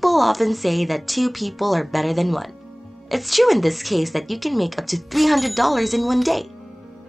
People often say that two people are better than one. It's true in this case that you can make up to $300 in one day.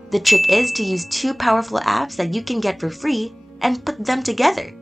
The trick is to use two powerful apps that you can get for free and put them together.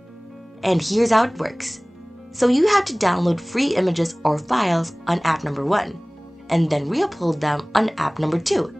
And here's how it works. So you have to download free images or files on app number one, and then re-upload them on app number two.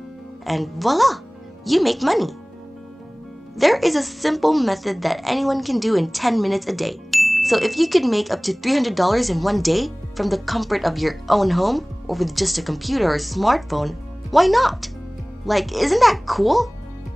And voila, you make money. There is a simple method that anyone can do in 10 minutes a day. So if you could make up to $300 in one day from the comfort of your own home or with just a computer or smartphone, why not? Like, isn't that cool?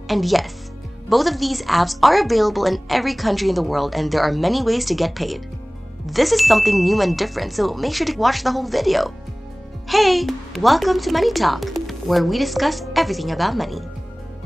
And yes, both of these apps are available in every country in the world and there are many ways to get paid. This is something new and different, so make sure to watch the whole video. Hey, welcome to Money Talk, where we discuss everything about money.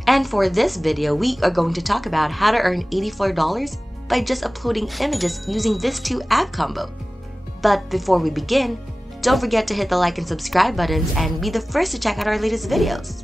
And for this video, we are going to talk about how to earn $84 by just uploading images using this two app combo. But before we begin, don't forget to hit the like and subscribe buttons and be the first to check out our latest videos.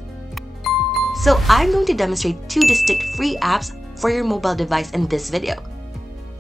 So I'm going to demonstrate two distinct free apps for your mobile device in this video.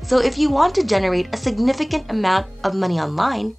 So if you want to generate a significant amount of money online,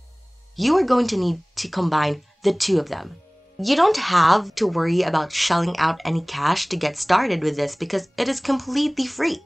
you are going to need to combine the two of them. You don't have to worry about shelling out any cash to get started with this because it is completely free.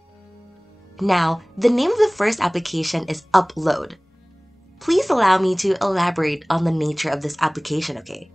Now, the name of the first application is Upload. Please allow me to elaborate on the nature of this application, okay?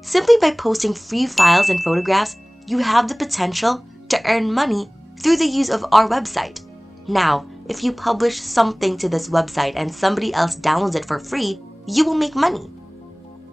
Simply by posting free files and photographs, you have the potential to earn money through the use of our website. Now, if you publish something to this website and somebody else downloads it for free, you will make money.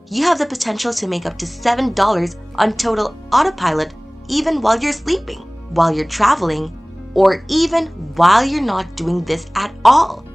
You have the potential to make up to $7 on total autopilot even while you're sleeping, while you're traveling, or even while you're not doing this at all.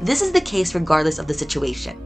This is the case regardless of the situation.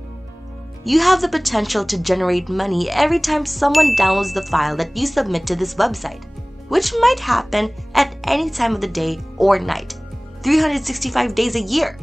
You have the potential to generate money every time someone downloads the file that you submit to this website, which might happen at any time of the day or night, 365 days a year.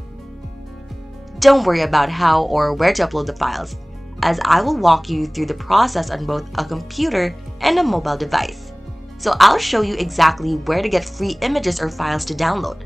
Don't worry about how or where to upload the files, as I will walk you through the process on both a computer and a mobile device. So I'll show you exactly where to get free images or files to download.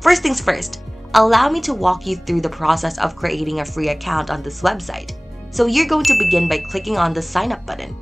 First things first, allow me to walk you through the process of creating a free account on this website. So you're going to begin by clicking on the sign up button.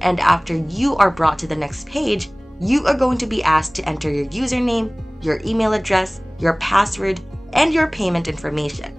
And after you are brought to the next page, you are going to be asked to enter your username, your email address, your password, and your payment information.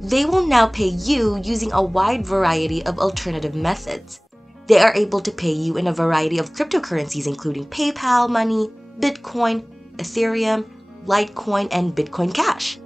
They will now pay you using a wide variety of alternative methods. They are able to pay you in a variety of cryptocurrencies including PayPal money, Bitcoin, Ethereum, Litecoin, and Bitcoin Cash.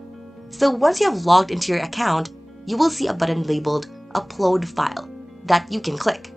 So once you have logged into your account, you will see a button labeled Upload File that you can click.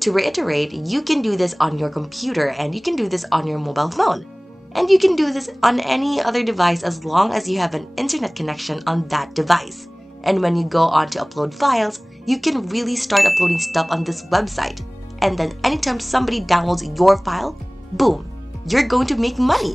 To reiterate, you can do this on your computer and you can do this on your mobile phone. And you can do this on any other device as long as you have an internet connection on that device. And when you go on to upload files, you can really start uploading stuff on this website. And then anytime somebody downloads your file, boom, you're going to make money.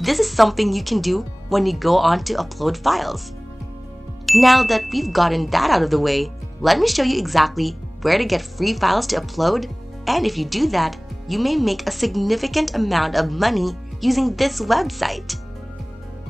This is something you can do when you go on to upload files. Now that we've gotten that out of the way, let me show you exactly where to get free files to upload. And if you do that, you may make a significant amount of money using this website.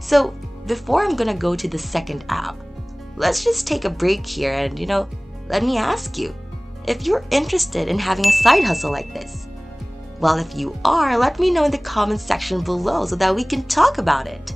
So before I'm gonna go to the second app, let's just take a break here and, you know, let me ask you if you're interested in having a side hustle like this. Well, if you are, let me know in the comments section below so that we can talk about it.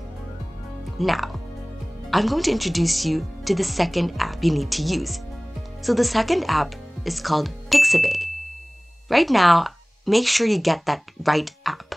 Now, I'm going to introduce you to the second app you need to use. So the second app is called Pixabay. Right now, make sure you get that right app.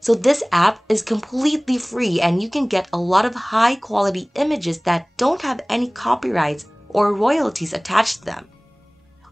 So this app is completely free and you can get a lot of high quality images that don't have any copyrights or royalties attached to them.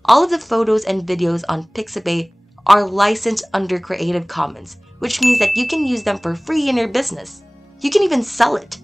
All of the photos and videos on Pixabay are licensed under Creative Commons, which means that you can use them for free in your business. You can even sell it.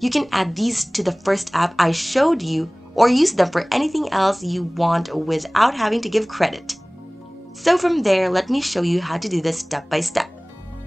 You can add these to the first app I showed you or use them for anything else you want without having to give credit. So from there, let me show you how to do this step by step.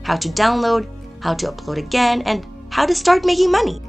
How to download, how to upload again, and how to start making money.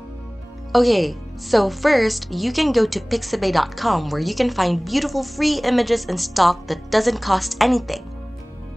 Okay, so first, you can go to pixabay.com where you can find beautiful free images in stock that doesn't cost anything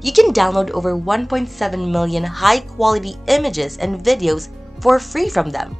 you can download over 1.7 million high quality images and videos for free from them.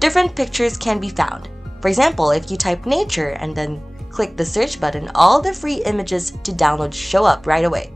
Different pictures can be found. For example, if you type nature and then click the search button, all the free images to download show up right away.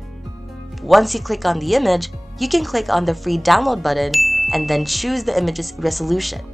Once you click on the image, you can click on the free download button and then choose the image's resolution.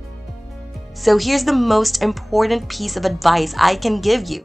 So here's the most important piece of advice I can give you.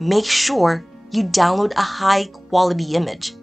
Make sure you download a high quality image.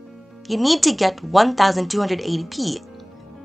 You need to get 1280p.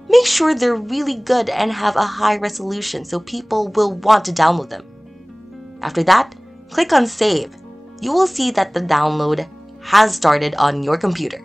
Make sure they're really good and have a high resolution so people will want to download them. After that, click on save. You will see that the download has started on your computer.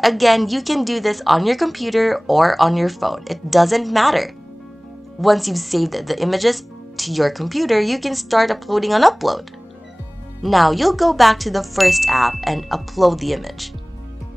Again, you can do this on your computer or on your phone. It doesn't matter. Once you've saved the images to your computer, you can start uploading on Upload. Now you'll go back to the first app and upload the image.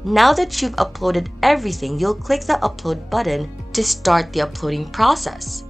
Now that you've uploaded everything, you'll click the upload button to start the uploading process.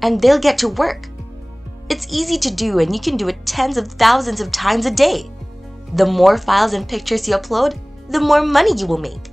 And they'll get to work. It's easy to do and you can do it tens of thousands of times a day. The more files and pictures you upload, the more money you will make.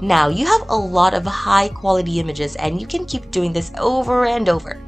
Now you have a lot of high quality images and you can keep doing this over and over.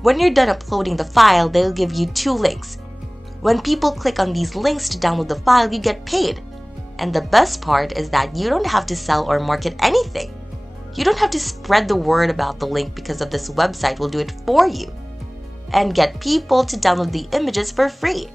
When you're done uploading the file, they'll give you two links. When people click on these links to download the file, you get paid. And the best part is that you don't have to sell or market anything. You don't have to spread the word about the link because of this website will do it for you. And get people to download the images for free.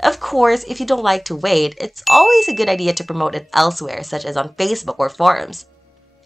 Of course, if you don't like to wait, it's always a good idea to promote it elsewhere, such as on Facebook or forums,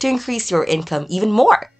to increase your income even more.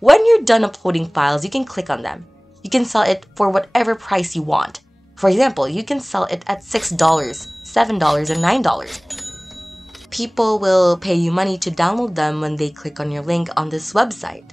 When you're done uploading files, you can click on them. You can sell it for whatever price you want. For example, you can sell it at $6, $7, and $9. People will pay you money to download them when they click on your link on this website.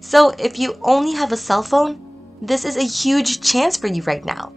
So if you only have a cell phone, this is a huge chance for you right now.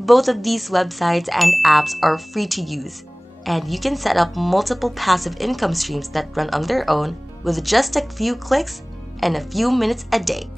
Both of these websites and apps are free to use, and you can set up multiple passive income streams that run on their own with just a few clicks and a few minutes a day.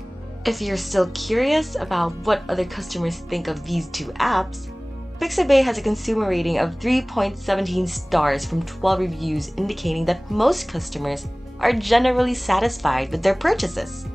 If you're still curious about what other customers think of these two apps, Pixabay has a consumer rating of 3.17 stars from 12 reviews indicating that most customers are generally satisfied with their purchases.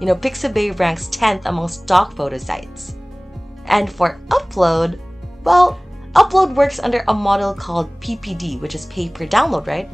You know, Pixabay ranks 10th among stock photo sites. And for upload, well, upload works under a model called PPD, which is pay per download, right?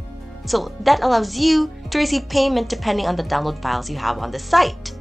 So that allows you to receive payment depending on the download files you have on the site.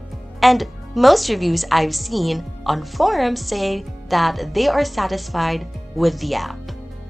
And most reviews I've seen on forums say that they are satisfied with the app.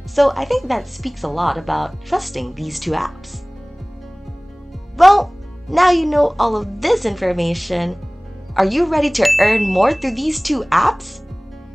So I think that speaks a lot about trusting these two apps. Well, now you know all of this information. Are you ready to earn more through these two apps?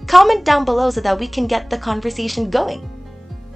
Comment down below so that we can get the conversation going.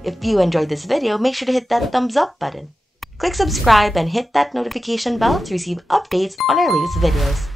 If you enjoyed this video, make sure to hit that thumbs up button. Click subscribe and hit that notification bell to receive updates on our latest videos.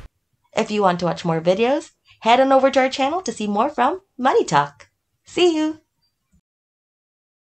If you want to watch more videos, head on over to our channel to see more from Money Talk. See you!